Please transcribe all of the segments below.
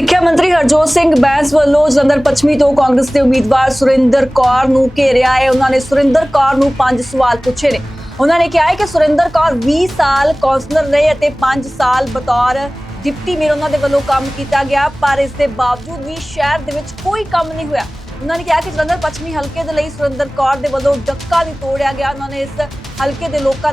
ਸਿੱਖਿਆ ਮੰਤਰੀ ਹਰਜੋਤ ਸਿੰਘ ਬੈਂਸ ਵੱਲੋਂ ਜਲੰਧਰ ਪੱਛਮੀ ਤੋਂ ਕਾਂਗਰਸ ਦੇ ਉਮੀਦਵਾਰ ਸੁਰਿੰਦਰ ਕੌਰ ਨੂੰ ਘੇਰਿਆ ਹੈ। ਉਹਨਾਂ ਨੇ ਸੁਰਿੰਦਰ ਕੌਰ ਨੂੰ ਪੰਜ ਸਵਾਲ ਪੁੱਛੇ ਨੇ। ਉਹਨਾਂ ਨੇ ਕਿਹਾ ਹੈ ਕਿ ਸੁਰਿੰਦਰ ਕੌਰ 20 ਸਾਲ ਕੌਂਸਲਰ ਰਹੇ ਅਤੇ 5 ਸਾਲ ਬਤੌਰ ਡਿਪਟੀ ਮੇਅਰ ਉਹਨਾਂ ਦੇ ਵੱਲੋਂ ਕੰਮ ਕੀਤਾ ਗਿਆ, ਪਰ ਇਸ ਦੇ ਬਾਵਜੂਦ ਵੀ ਸ਼ਹਿਰ ਦੇ ਵਿੱਚ ਕੋਈ ਕੰਮ ਨਹੀਂ ਹੋਇਆ। ਉਹਨਾਂ ਨੇ ਕਿਹਾ ਕਿ ਜਲੰਧਰ ਪੱਛਮੀ ਹਲਕੇ ਦੇ ਲਈ ਸੁਰਿੰਦਰ ਕੌਰ ਦੇ ਵੱਲੋਂ ਡੱਕਾ ਵੀ ਤੋੜਿਆ ਗਿਆ। ਉਹਨਾਂ ਨੇ ਇਸ ਹਲਕੇ ਦੇ ਲੋਕਾਂ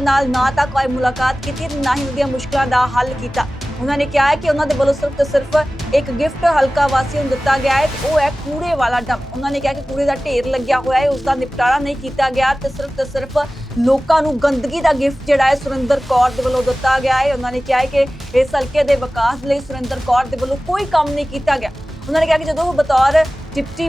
ਨਾਲ ਨਾ ਤਾਂ ਕੋਈ ਮੁਲਾਕਾਤ ਕੀਤੀ ਨਾ ਹੀ ਉਹਦੀਆਂ ਮੁਸ਼ਕਲਾਂ ਦਾ ਹੱਲ ਕੀਤਾ। ਉਹਨਾਂ ਨੇ ਕਿਹਾ ਹੈ ਕਿ ਉਹਨਾਂ ਦੇ ਵੱਲੋਂ ਸਿਰਫ ਤੇ ਸਿਰਫ ਇੱਕ ਗਿਫਟ ਹਲਕਾ ਵਾਸੀਆਂ ਨੂੰ ਦਿੱਤਾ ਗਿਆ ਹੈ ਤੇ ਉਹ ਹੈ ਕੂੜੇ ਵਾਲਾ ਡੰਪ ਉਹਨਾਂ ਨੇ ਕਿਹਾ ਕਿ ਕੂੜੇ ਦਾ ਢੇਰ ਲੱਗਿਆ ਹੋਇਆ ਹੈ ਉਸ ਦਾ ਨਿਪਟਾਰਾ ਨਹੀਂ ਕੀਤਾ ਗਿਆ ਤੇ ਸਿਰਫ ਤੇ ਸਿਰਫ ਲੋਕਾਂ ਨੂੰ ਗੰਦਗੀ ਦਾ ਗਿਫਟ ਜਿਹੜਾ ਹੈ ਸੁਰਿੰਦਰ ਕੌਰ ਦੇ ਵੱਲੋਂ ਦਿੱਤਾ ਗਿਆ ਹੈ। ਉਹਨਾਂ ਨੇ ਕਿਹਾ ਹੈ ਕਿ ਇਸ ਹਲਕੇ ਦੇ ਵਿਕਾਸ ਲਈ ਸੁਰਿੰਦਰ ਕੌਰ ਦੇ ਵੱਲੋਂ ਕੋਈ ਕੰਮ ਨਹੀਂ ਕੀਤਾ ਗਿਆ। ਉਹਨਾਂ ਨੇ ਕਿਹਾ ਕਿ ਜਦੋਂ ਉਹ ਬਤੌਰ ਡਿਪਟੀ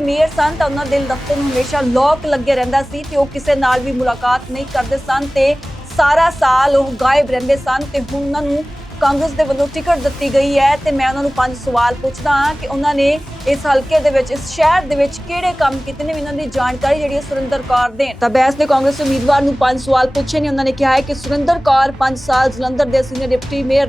ਮੇਅਰ ਸਨ ਤਾਂ ਉਹਨਾਂ ਦੇ ਦਫ਼ਤਰ ਨੂੰ ਹਮੇਸ਼ਾ ਲੋਕ ਲੱਗੇ ਰਹਿੰਦਾ ਸੀ ਤੇ ਉਹ ਕਿਸੇ ਨਾਲ ਵੀ ਮੁਲਾਕਾਤ ਨਹੀਂ ਕਰਦੇ ਸਨ ਤੇ ਸਾਰਾ ਸਾਲ ਉਹ ਗਾਇਬ ਰਹਿੰਦੇ ਸਨ ਤੇ ਹੁਣ ਉਹਨਾਂ ਨੂੰ ਕਾਂਗਰਸ ਦੇ ਵੱਲੋਂ ਟਿਕਟ ਦਿੱਤੀ ਗਈ ਹੈ ਤੇ ਮੈਂ ਉਹਨਾਂ ਨੂੰ ਪੰਜ ਸਵਾਲ ਪੁੱਛਦਾ ਹਾਂ ਕਿ ਉਹਨਾਂ ਨੇ ਇਸ ਹਲਕੇ ਦੇ ਵਿੱਚ, ਇਸ ਸ਼ਹਿਰ ਦੇ ਵਿੱਚ ਕਿਹੜੇ ਕੰਮ ਕੀਤੇ ਨੇ ਇਹਨਾਂ ਦੀ ਜਾਣਕਾਰੀ ਜਿਹੜੀ ਹੈ ਸੁਰਿੰਦਰ ਕੌਰ ਦੇਣ? ਤਾਂ ਬੈਸ ਨੇ ਕਾਂਗਰਸ ਉਮੀਦਵਾਰ ਨੂੰ ਪੰਜ ਸਵਾਲ ਪੁੱਛੇ ਨੇ। ਉਹਨਾਂ ਨੇ ਕਿਹਾ ਹੈ ਕਿ ਸੁਰਿੰਦਰ ਕੌਰ 5 ਸਾਲ ਜਲੰਧਰ ਦੇ ਸੀਨੀਅਰ ਡਿਪਟੀ ਮੇਅਰ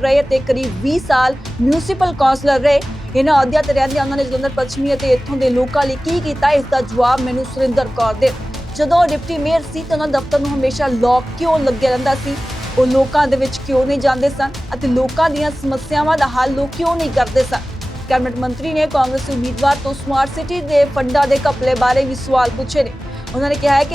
ਰਹੇ ਤੇ ਕਰੀਬ 20 ਸਾਲ ਮਿਊਨਿਸਪਲ ਕੌਂਸਲਰ ਰਹੇ। ਇਹਨਾਂ ਅਹੁਦਿਆਂ ਤੇ ਰਹਿੰਦਿਆਂ ਉਹਨਾਂ ਨੇ ਜਲੰਧਰ ਪੱਛਮੀ ਅਤੇ ਇੱਥੋਂ ਦੇ ਲੋਕਾਂ ਲਈ ਕੀ ਕੀਤਾ? ਇਸ ਦਾ ਜਵਾਬ ਮੈਨੂੰ ਸੁਰਿੰਦਰ ਕੌਰ ਦੇ ਜਦੋਂ ਉਹ ਡਿਪਟੀ ਮੇਅਰ ਸੀ ਤਾਂ ਉਹਨਾਂ ਦਫ਼ਤਰ ਨੂੰ ਹਮੇਸ਼ਾ ਲੋਕ ਕਿਉਂ ਲੱਗਿਆ ਰਹਿੰਦਾ ਸੀ? ਉਹ ਲੋਕਾਂ ਦੇ ਵਿੱਚ ਕਿਉਂ ਨਹੀਂ ਜਾਂਦੇ ਸਨ ਅਤੇ ਲੋਕਾਂ ਦੀਆਂ ਸਮੱਸਿਆਵਾਂ ਦਾ ਹੱਲ ਉਹ ਕਿਉਂ ਨਹੀਂ ਕਰਦੇ ਸਨ? ਕੈਬਨਿਟ ਮੰਤਰੀ ਨੇ ਕਾਂਗਰਸ ਉਮੀਦਵਾਰ ਤੋਂ ਸਮਾਰਟ ਸਿਟੀ ਦੇ ਫੰਡਾਂ ਦੇ ਘਪਲੇ ਬਾਰੇ ਵੀ ਸਵਾਲ ਪੁੱਛੇ ਨੇ। ਉਹਨਾਂ ਨੇ ਕਿਹਾ ਹੈ ਕਿ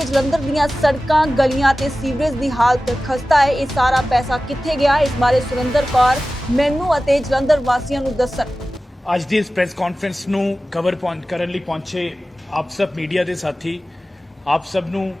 ਜਲੰਧਰ ਦੀਆਂ ਸੜਕਾਂ, ਗਲੀਆਂ ਤੇ ਸੀਵਰੇਜ ਦੀ ਹਾਲਤ ਖਸਤਾ ਹੈ। ਇਹ ਸਾਰਾ ਪੈਸਾ ਕਿੱਥੇ ਗਿਆ? ਇਸ ਬਾਰੇ ਸੁਰਿੰਦਰ ਕੌਰ ਮੈਨੂੰ ਅਤੇ ਜਲੰਧਰ ਵਾਸੀਆਂ ਨੂੰ ਦੱਸਣ। ਅੱਜ ਦੀ ਇਸ ਪ੍ਰੈਸ ਕਾਨਫਰੰਸ ਨੂੰ ਕਵਰ ਕਰਨ ਲਈ ਪਹੁੰਚੇ ਆਪ ਸਭ ਮੀਡੀਆ ਦੇ ਸਾਥੀ, ਆਪ ਸਭ ਨੂੰ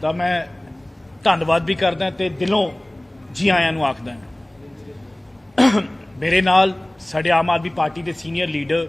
ਤਾਂ ਮੈਂ ਧੰਨਵਾਦ ਵੀ ਕਰਦਾ ਤੇ ਦਿਲੋਂ ਜੀ ਆਇਆਂ ਨੂੰ ਆਖਦਾ ਮੇਰੇ ਨਾਲ ਸਾਡੇ ਆਮ ਆਦਮੀ ਪਾਰਟੀ ਦੇ ਸੀਨੀਅਰ ਲੀਡਰ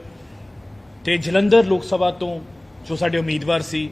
ਤੇ ਜਲੰਧਰ ਲੋਕ ਸਭਾ ਤੋਂ ਜੋ ਸਾਡੇ ਉਮੀਦਵਾਰ ਸੀ,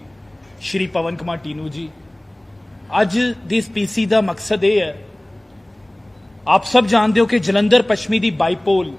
ਸ਼੍ਰੀ ਪਵਨ ਕੁਮਾਰ ਟੀਨੂ ਜੀ। ਅੱਜ ਦੀ ਇਸ ਪੀਸੀ ਦਾ ਮਕਸਦ ਇਹ ਹੈ, ਆਪ ਸਭ ਜਾਣਦੇ ਹੋ ਕਿ ਜਲੰਧਰ ਪੱਛਮੀ ਦੀ ਬਾਈਪੋਲ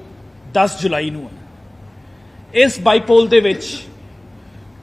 10 ਜੁਲਾਈ ਨੂੰ ਹੈ। ਇਸ ਬਾਈਪੋਲ ਦੇ ਵਿੱਚ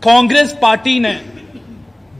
ਕਾਂਗਰਸ ਪਾਰਟੀ ਨੇ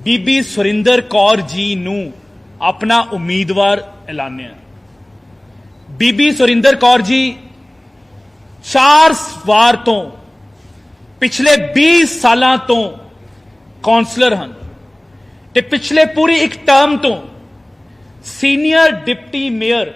ਬੀਬੀ ਸੁਰਿੰਦਰ ਕੌਰ ਜੀ ਨੂੰ ਆਪਣਾ ਉਮੀਦਵਾਰ ਐਲਾਨਿਆ ਬੀਬੀ ਸੁਰਿੰਦਰ ਕੌਰ ਜੀ, ਚਾਰ ਵਾਰ ਤੋਂ, ਪਿਛਲੇ 20 ਸਾਲਾਂ ਤੋਂ ਕਾਉਂਸਲਰ ਹਨ ਤੇ ਪਿਛਲੇ ਪੂਰੀ ਇੱਕ ਟਰਮ ਤੋਂ ਸੀਨੀਅਰ ਡਿਪਟੀ ਮੇਅਰ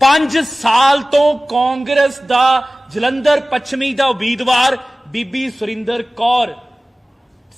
5 ਸਾਲ ਤੋਂ ਕਾਂਗਰਸ ਦਾ ਜਲੰਧਰ ਪੱਛਮੀ ਦਾ ਉਮੀਦਵਾਰ ਬੀਬੀ Surinder Kaur,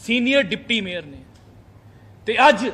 senior deputy mayor ਨੇ। ਤੇ ਅੱਜ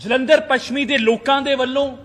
ਜਲੰਧਰ ਪੱਛਮੀ ਦੇ ਲੋਕਾਂ ਦੇ ਵੱਲੋਂ,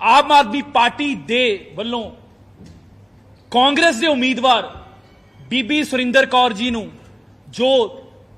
ਆਮ ਆਦਮੀ ਪਾਰਟੀ ਦੇ ਵੱਲੋਂ ਕਾਂਗਰਸ ਦੇ ਉਮੀਦਵਾਰ ਬੀਬੀ ਸੁਰਿੰਦਰ ਕੌਰ ਜੀ ਨੂੰ, ਜੋ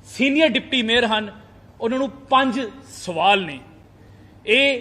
ਸੀਨੀਅਰ ਡਿਪਟੀ ਮੇਅਰ ਹਨ, ਉਹਨਾਂ ਨੂੰ ਪੰਜ ਸਵਾਲ ਨੇ। ਇਹ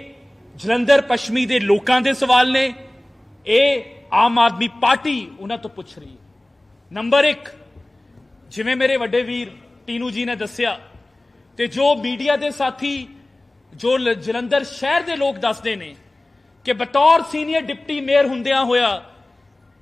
ਜਲੰਧਰ ਪੱਛਮੀ ਦੇ ਲੋਕਾਂ ਦੇ ਸਵਾਲ ਨੇ। ਇਹ ਆਮ ਆਦਮੀ ਪਾਰਟੀ ਉਹਨਾਂ ਤੋਂ ਪੁੱਛ ਰਹੀ ਹੈ। ਨੰਬਰ 1 ਜਿਵੇਂ ਮੇਰੇ ਵੱਡੇ ਵੀਰ ਟੀਨੂ ਜੀ ਨੇ ਦੱਸਿਆ, ਤੇ ਜੋ ਮੀਡੀਆ ਦੇ ਸਾਥੀ ਜੋ ਲ- ਜਲੰਧਰ ਸ਼ਹਿਰ ਦੇ ਲੋਕ ਦੱਸਦੇ ਨੇ ਕਿ ਬਤੌਰ ਸੀਨੀਅਰ ਡਿਪਟੀ ਮੇਅਰ ਹੁੰਦਿਆਂ ਹੋਇਆ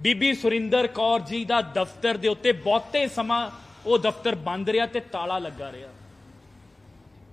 ਬੀਬੀ ਸੁਰਿੰਦਰ ਕੌਰ ਜੀ ਦਾ ਦਫ਼ਤਰ ਦੇ ਉੱਤੇ ਬਹੁਤੇ ਸਮਾਂ ਉਹ ਦਫ਼ਤਰ ਬੰਦ ਰਿਹਾ ਤੇ ਤਾਲਾ ਲੱਗਾ ਰਿਹਾ।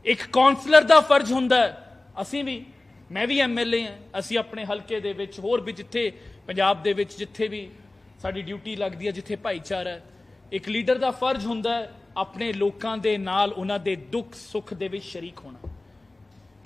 ਇੱਕ ਕਾਉਂਸਲਰ ਦਾ ਫਰਜ਼ ਹੁੰਦਾ ਅਸੀਂ ਵੀ, ਮੈਂ ਵੀ ਐਮਐਲਏ ਹਾਂ। ਅਸੀਂ ਆਪਣੇ ਹਲਕੇ ਦੇ ਵਿੱਚ ਹੋਰ ਵੀ ਜਿੱਥੇ, ਪੰਜਾਬ ਦੇ ਵਿੱਚ ਜਿੱਥੇ ਵੀ ਸਾਡੀ ਡਿਊਟੀ ਲੱਗਦੀ ਹੈ, ਜਿੱਥੇ ਭਾਈਚਾਰਾ ਹੈ, ਇੱਕ ਲੀਡਰ ਦਾ ਫਰਜ਼ ਹੁੰਦਾ ਆਪਣੇ ਲੋਕਾਂ ਦੇ ਨਾਲ ਉਹਨਾਂ ਦੇ ਦੁੱਖ ਸੁੱਖ ਦੇ ਵਿੱਚ ਸ਼ਰੀਕ ਹੋਣਾ।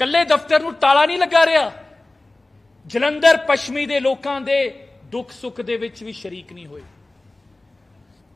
ਕੱਲੇ ਦਫ਼ਤਰ ਨੂੰ ਤਾਲਾ ਨਹੀਂ ਲੱਗਾ ਰਿਹਾ। ਜਲੰਧਰ, ਪੱਛਮੀ ਦੇ ਲੋਕਾਂ ਦੇ ਦੁੱਖ ਸੁੱਖ ਦੇ ਵਿੱਚ ਵੀ ਸ਼ਰੀਕ ਨਹੀਂ ਹੋਏ।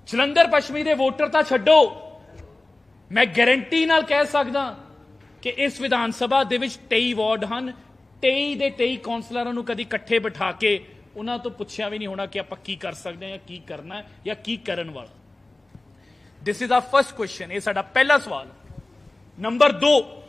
ਜਲੰਧਰ, ਪੱਛਮੀ ਦੇ ਵੋਟਰ ਤਾਂ ਛੱਡੋ। ਮੈਂ ਗਾਰੰਟੀ ਨਾਲ ਕਹਿ ਸਕਦਾ ਕਿ ਇਸ ਵਿਧਾਨ ਸਭਾ ਦੇ ਵਿੱਚ 23 ਵਾਰਡ ਹਨ। 23 ਦੇ 23 ਕਾਉਂਸਲਰਾਂ ਨੂੰ ਕਦੀ ਇਕੱਠੇ ਬਿਠਾ ਕੇ ਉਹਨਾਂ ਤੋਂ ਪੁੱਛਿਆ ਵੀ ਨਹੀਂ ਹੋਣਾ ਕਿ ਆਪਾਂ ਕੀ ਕਰ ਸਕਦੇ ਹਾਂ ਜਾਂ ਕੀ ਕਰਨਾ ਹੈ ਜਾਂ ਕੀ ਕਰਨ ਵਾਲਾ। This is a first question ਇਹ ਸਾਡਾ ਪਹਿਲਾ ਸਵਾਲ। ਨੰਬਰ 2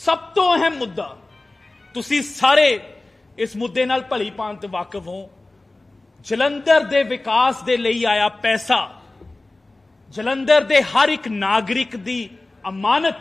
ਸਭ ਤੋਂ ਅਹਿਮ ਮੁੱਦਾ, ਤੁਸੀਂ ਸਾਰੇ ਇਸ ਮੁੱਦੇ ਨਾਲ ਭਲੀ ਭਾਂਤ ਵਾਕਿਫ ਹੋ। ਜਲੰਧਰ ਦੇ ਵਿਕਾਸ ਦੇ ਲਈ ਆਇਆ ਪੈਸਾ, ਜਲੰਧਰ ਦੇ ਹਰ ਇੱਕ ਨਾਗਰਿਕ ਦੀ ਅਮਾਨਤ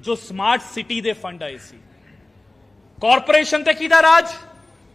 ਜੋ ਸਮਾਰਟ ਸਿਟੀ ਦੇ ਫੰਡ ਆਏ ਸੀ। ਕਾਰਪੋਰੇਸ਼ਨ ਤੇ ਕਿਹਦਾ ਰਾਜ?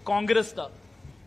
ਕਾਂਗਰਸ ਦਾ।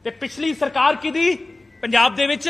ਤੇ ਪਿਛਲੀ ਸਰਕਾਰ ਕਿਹਦੀ? ਪੰਜਾਬ ਦੇ ਵਿੱਚ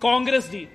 ਕਾਂਗਰਸ ਦੀ।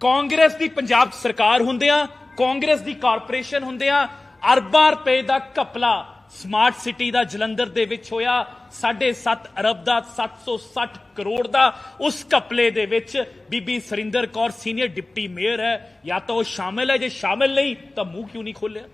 ਕਾਂਗਰਸ ਦੀ ਪੰਜਾਬ ਸਰਕਾਰ ਹੁੰਦਿਆਂ, ਕਾਂਗਰਸ ਦੀ ਕਾਰਪੋਰੇਸ਼ਨ ਹੁੰਦਿਆਂ ਅਰਬਾਂ ਰੁਪਏ ਦਾ ਘਪਲਾ ਸਮਾਰਟ ਸਿਟੀ ਦਾ ਜਲੰਧਰ ਦੇ ਵਿੱਚ ਹੋਇਆ। 7.5 ਅਰਬ ਦਾ 760 ਕਰੋੜ ਦਾ। ਉਸ ਘਪਲੇ ਦੇ ਵਿੱਚ ਬੀਬੀ Surinder Kaur senior deputy mayor ਹੈ। ਜਾਂ ਤਾਂ ਉਹ ਸ਼ਾਮਿਲ ਹੈ। ਜੇ ਸ਼ਾਮਿਲ ਨਹੀਂ, ਤਾਂ ਮੂੰਹ ਕਿਉਂ ਨਹੀਂ ਖੋਲਿਆ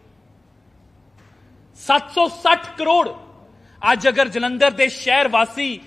760 ਕਰੋੜ। ਅੱਜ ਅਗਰ ਜਲੰਧਰ ਦੇ ਸ਼ਹਿਰ ਵਾਸੀ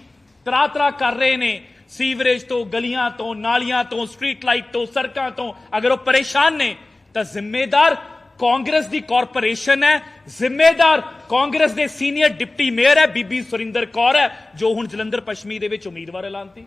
ਤਰਾ ਤਰਾ ਕਰ ਰਹੇ ਨੇ, ਸੀਵਰੇਜ ਤੋਂ, ਗਲੀਆਂ ਤੋਂ, ਨਾਲੀਆਂ ਤੋਂ ਸਟਰੀਟ ਲਾਈਟ ਤੋਂ, ਸੜਕਾਂ ਤੋਂ, ਅਗਰ ਉਹ ਪਰੇਸ਼ਾਨ ਨੇ, ਤਾਂ ਜ਼ਿੰਮੇਦਾਰ ਕਾਂਗਰਸ ਦੀ ਕਾਰਪੋਰੇਸ਼ਨ ਹੈ ਜ਼ਿੰਮੇਦਾਰ ਕਾਂਗਰਸ ਦੇ ਸੀਨੀਅਰ ਡਿਪਟੀ ਮੇਅਰ ਹੈ ਬੀਬੀ ਸੁਰਿੰਦਰ ਕੌਰ ਹੈ ਜੋ ਹੁਣ ਜਲੰਧਰ ਪੱਛਮੀ ਦੇ ਵਿੱਚ ਉਮੀਦਵਾਰ ਐਲਾਨਤੀ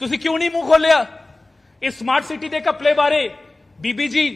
ਤੁਸੀਂ ਕਿਉਂ ਨਹੀਂ ਮੂੰਹ ਖੋਲਿਆ ਇਸ ਸਮਾਰਟ ਸਿਟੀ ਦੇ ਘਪਲੇ ਬਾਰੇ ਬੀਬੀ ਜੀ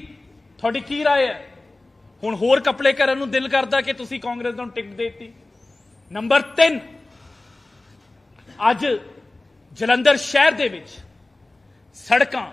ਤੁਹਾਡੀ ਕੀ رائے ਹੈ ਹੁਣ ਹੋਰ ਕਪੜੇ ਕਰਨ ਨੂੰ ਦਿਲ ਕਰਦਾ ਕਿ ਤੁਸੀਂ ਕਾਂਗਰਸ ਨੂੰ ਟਿਕਟ ਦੇਤੀ ਨੰਬਰ 3 ਅੱਜ ਜਲੰਧਰ ਸ਼ਹਿਰ ਦੇ ਵਿੱਚ ਸੜਕਾਂ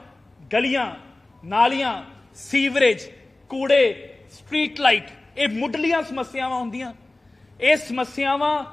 ਗਲੀਆਂ ਨਾਲੀਆਂ ਸੀਵਰੇਜ, ਕੂੜੇ, ਸਟਰੀਟ ਲਾਈਟ, ਇਹ ਮੁੱਢਲੀਆਂ ਸਮੱਸਿਆਵਾਂ ਹੁੰਦੀਆਂ। ਇਹ ਸਮੱਸਿਆਵਾਂ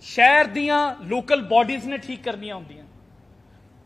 ਸ਼ਹਿਰ ਦੀਆਂ ਲੋਕਲ ਬਾਡੀਜ਼ ਨੇ ਠੀਕ ਕਰਨੀਆਂ ਹੁੰਦੀਆਂ।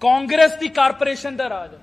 ਕਾਂਗਰਸ ਦੀ ਕਾਰਪੋਰੇਸ਼ਨ ਦਾ ਰਾਜ। ਹੈ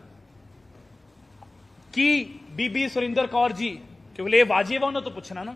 ਕੀ ਬੀਬੀ ਸੁਰਿੰਦਰ ਕੌਰ ਜੀ ਕਿਉਂਕਿ ਇਹ ਵਾਜਿਬ ਆ ਉਹਨਾਂ ਤੋਂ ਪੁੱਛਣਾ ਨਾ।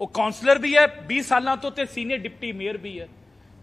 ਉਹ ਕਾਉਂਸਲਰ ਵੀ ਹੈ 20 ਸਾਲਾਂ ਤੋਂ ਤੇ ਸੀਨੀਅਰ ਡਿਪਟੀ ਮੇਅਰ ਵੀ ਹੈ।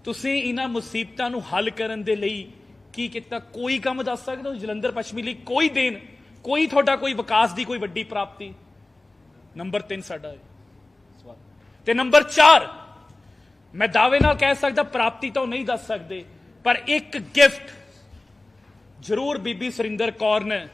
ਤੁਸੀਂ ਇਹਨਾਂ ਮੁਸੀਬਤਾਂ ਨੂੰ ਹੱਲ ਕਰਨ ਦੇ ਲਈ ਕੀ ਕੀਤਾ? ਕੋਈ ਕੰਮ ਦੱਸ ਸਕਦੇ ਹੋ? ਜਲੰਧਰ, ਪੱਛਮੀ ਲਈ ਕੋਈ ਦੇਣ ਕੋਈ ਤੁਹਾਡਾ ਕੋਈ ਵਿਕਾਸ ਦੀ ਕੋਈ ਵੱਡੀ ਪ੍ਰਾਪਤੀ? ਨੰਬਰ 3 ਸਾਡਾ ਹੈ ਸਵਾਲ ਤੇ ਨੰਬਰ 4 ਮੈਂ ਦਾਅਵੇ ਨਾਲ ਕਹਿ ਸਕਦਾ ਪ੍ਰਾਪਤੀ ਤਾਂ ਉਹ ਨਹੀਂ ਦੱਸ ਸਕਦੇ, ਪਰ ਇੱਕ ਗਿਫਟ ਜ਼ਰੂਰ ਬੀਬੀ ਸੁਰਿੰਦਰ ਕੌਰ ਨੇ,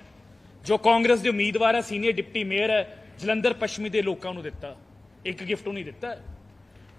ਜੋ ਕਾਂਗਰਸ ਦੇ ਉਮੀਦਵਾਰ ਹੈ, ਸੀਨੀਅਰ ਡਿਪਟੀ ਮੇਅਰ ਹੈ, ਜਲੰਧਰ ਪੱਛਮੀ ਦੇ ਲੋਕਾਂ ਨੂੰ ਦਿੱਤਾ। ਇੱਕ ਗਿਫਟ ਉਹ ਨਹੀਂ ਦਿੱਤਾ।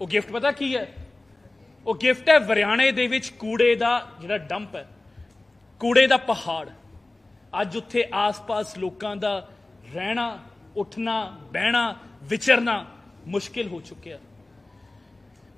ਉਹ ਗਿਫਟ ਪਤਾ ਕੀ ਹੈ? ਉਹ ਗਿਫਟ ਹੈ ਹਰਿਆਣੇ ਦੇ ਵਿੱਚ ਕੂੜੇ ਦਾ ਜਿਹੜਾ ਡੰਪ ਹੈ, ਕੂੜੇ ਦਾ ਪਹਾੜ। ਅੱਜ ਉੱਥੇ ਆਸ-ਪਾਸ ਲੋਕਾਂ ਦਾ ਰਹਿਣਾ, ਉੱਠਣਾ, ਬਹਿਣਾ, ਵਿਚਰਨਾ ਮੁਸ਼ਕਿਲ ਹੋ ਚੁੱਕਿਆ।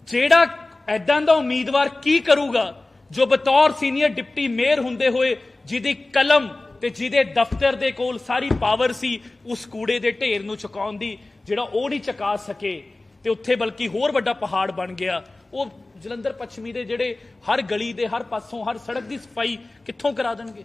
ਜਿਹੜਾ ਐਦਾਂ ਦਾ ਉਮੀਦਵਾਰ ਕੀ ਕਰੂਗਾ, ਜੋ ਬਤੌਰ ਸੀਨੀਅਰ ਡਿਪਟੀ ਮੇਅਰ ਹੁੰਦੇ ਹੋਏ ਜਿਹਦੀ ਕਲਮ ਤੇ ਜਿਹਦੇ ਦਫ਼ਤਰ ਦੇ ਕੋਲ ਸਾਰੀ ਪਾਵਰ ਸੀ, ਉਸ ਕੂੜੇ ਦੇ ਢੇਰ ਨੂੰ ਚੁਕਾਉਣ ਦੀ, ਜਿਹੜਾ ਉਹ ਨਹੀਂ ਚੁਕਾ ਸਕੇ, ਤੇ ਉੱਥੇ ਬਲਕਿ ਹੋਰ ਵੱਡਾ ਪਹਾੜ ਬਣ ਗਿਆ। ਉਹ ਜਲੰਧਰ ਪੱਛਮੀ ਦੇ ਜਿਹੜੇ ਹਰ ਗਲੀ ਦੇ ਹਰ ਪਾਸੋਂ ਹਰ ਸੜਕ ਦੀ ਸਫ਼ਾਈ ਕਿੱਥੋਂ ਕਰਾ ਦੇਣਗੇ?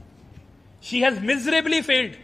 ਸ਼ੀ ਹੈਜ਼ ਮਿਜ਼ਰੇਬਲੀ ਫੇਲਡ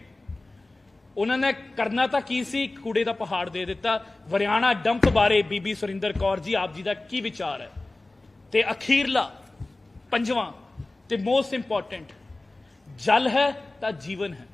ਉਹਨਾਂ ਨੇ ਕਰਨਾ ਤਾਂ ਕੀ ਸੀ ਕੂੜੇ ਦਾ ਪਹਾੜ ਦੇ ਦਿੱਤਾ ਵਰਿਆਣਾ ਡੰਪ ਬਾਰੇ ਬੀਬੀ ਸੁਰਿੰਦਰ ਕੌਰ ਜੀ ਆਪ ਜੀ ਦਾ ਕੀ ਵਿਚਾਰ ਹੈ ਤੇ ਅਖੀਰਲਾ ਪੰਜਵਾਂ ਤੇ ਮੋਸਟ ਇੰਪੋਰਟੈਂਟ ਜਲ ਹੈ ਤਾਂ ਜੀਵਨ ਹੈ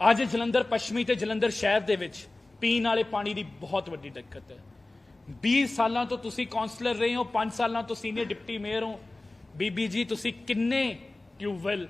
ਅੱਜ ਜਲੰਧਰ ਪੱਛਮੀ ਤੇ ਜਲੰਧਰ ਸ਼ਹਿਰ ਦੇ ਵਿੱਚ ਪੀਣ ਵਾਲੇ ਪਾਣੀ ਦੀ ਬਹੁਤ ਵੱਡੀ ਦਿੱਕਤ ਹੈ 20 ਸਾਲਾਂ ਤੋਂ ਤੁਸੀਂ ਕਾਉਂਸਲਰ ਰਹੇ ਹੋ 5 ਸਾਲਾਂ ਤੋਂ ਸੀਨੀਅਰ ਡਿਪਟੀ ਮੇਅਰ ਹੋ ਬੀਬੀ ਜੀ ਤੁਸੀਂ ਕਿੰਨੇ ਟਿਊਬਵੈਲ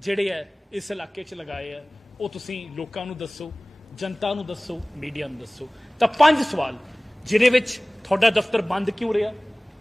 ਜਿਹੜੇ ਹੈ ਇਸ ਇਲਾਕੇ 'ਚ ਲਗਾਏ ਆ, ਉਹ ਤੁਸੀਂ ਲੋਕਾਂ ਨੂੰ ਦੱਸੋ, ਜਨਤਾ ਨੂੰ ਦੱਸੋ, ਮੀਡੀਆ ਨੂੰ ਦੱਸੋ। ਤਾਂ ਪੰਜ ਸਵਾਲ, ਜਿਹਦੇ ਵਿੱਚ ਤੁਹਾਡਾ ਦਫ਼ਤਰ ਬੰਦ ਕਿਉਂ ਰਿਹਾ?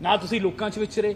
ਨਾ ਤੁਸੀਂ ਲੋਕਾਂ 'ਚ ਵਿਚਰੇ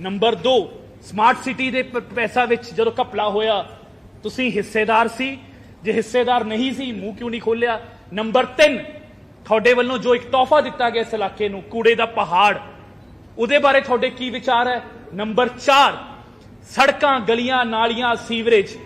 ਨੰਬਰ 2 ਸਮਾਰਟ ਸਿਟੀ ਦੇ ਪ- ਪੈਸਾ ਵਿੱਚ ਜਦੋਂ ਘਪਲਾ ਹੋਇਆ, ਤੁਸੀਂ ਹਿੱਸੇਦਾਰ ਸੀ। ਜੇ ਹਿੱਸੇਦਾਰ ਨਹੀਂ ਸੀ, ਮੂੰਹ ਕਿਉਂ ਨਹੀਂ ਖੋਲਿਆ ਨੰਬਰ 3 ਤੁਹਾਡੇ ਵੱਲੋਂ ਜੋ ਇੱਕ ਤੋਹਫਾ ਦਿੱਤਾ ਗਿਆ ਇਸ ਇਲਾਕੇ ਨੂੰ, ਕੂੜੇ ਦਾ ਪਹਾੜ, ਉਹਦੇ ਬਾਰੇ ਤੁਹਾਡੇ ਕੀ ਵਿਚਾਰ ਹੈ? ਨੰਬਰ 4 ਸੜਕਾਂ, ਗਲੀਆਂ, ਨਾਲੀਆਂ, ਸੀਵਰੇਜ,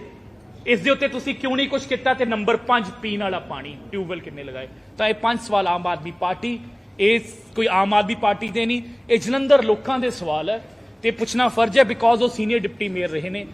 ਇਸ ਦੇ ਉੱਤੇ ਤੁਸੀਂ ਕਿਉਂ ਨਹੀਂ ਕੁਝ ਕੀਤਾ ਤੇ ਨੰਬਰ 5 ਪੀਣ ਵਾਲਾ ਪਾਣੀ, ਟਿਊਬਵੈਲ ਕਿੰਨੇ ਲਗਾਏ? ਤਾਂ ਇਹ ਪੰਜ ਸਵਾਲ ਆਮ ਆਦਮੀ ਪਾਰਟੀ, ਇਹ ਕੋਈ ਆਮ ਆਦਮੀ ਪਾਰਟੀ ਦੇ ਨਹੀਂ, ਇਹ ਜਲੰਧਰ ਲੋਕਾਂ ਦੇ ਸਵਾਲ ਹੈ ਤੇ ਪੁੱਛਣਾ ਫਰਜ਼ ਹੈ ਬਿਕੋਜ਼ ਉਹ ਸੀਨੀਅਰ ਡਿਪਟੀ ਮੇਅਰ ਰਹੇ ਨੇ।